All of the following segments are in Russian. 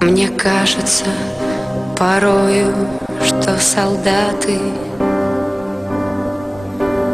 Мне кажется порою, что солдаты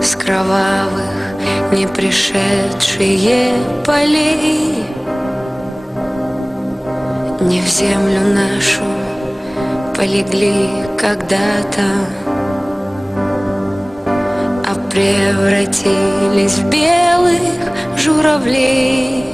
С кровавых не пришедшие полей Не в землю нашу полегли когда-то А превратились в белых журавлей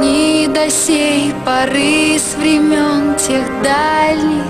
Они до сей поры с времен тех дальних.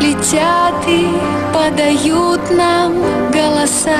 Летят и подают нам голоса.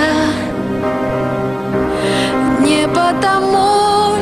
Не потому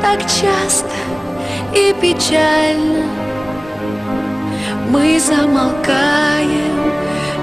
так часто и печально. Мы замолкаем,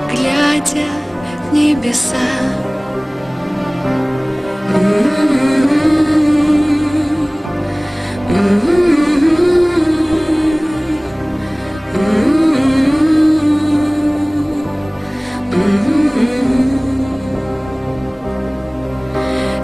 глядя в небеса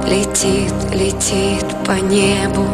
Летит, летит по небу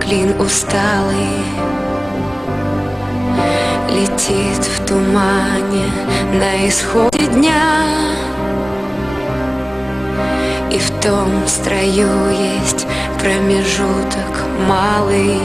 клин усталый. Летит в тумане на исходе дня. И в том строю есть промежуток малый.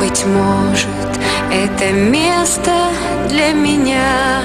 Быть может, это место для меня.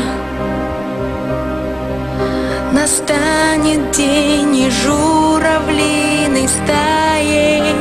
Настанет день и журавлиной стаей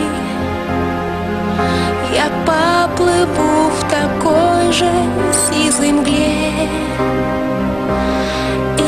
Я поплыву в такой же сизой мгле.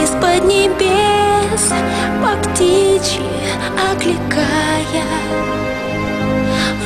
Из-под небес по птичьи окликая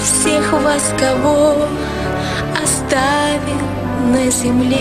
Всех вас, кого оставил на земле.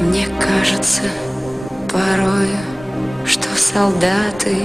Мне кажется порою, что солдаты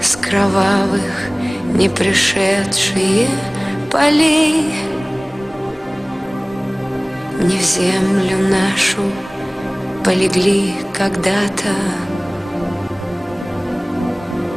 С кровавых не пришедшие полей Не в землю нашу полегли когда-то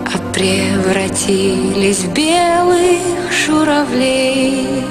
А превратились в белых журавлей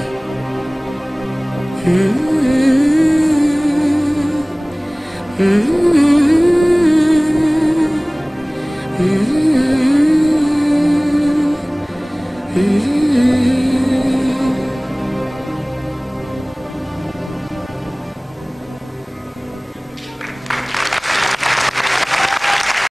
Mm-hmm.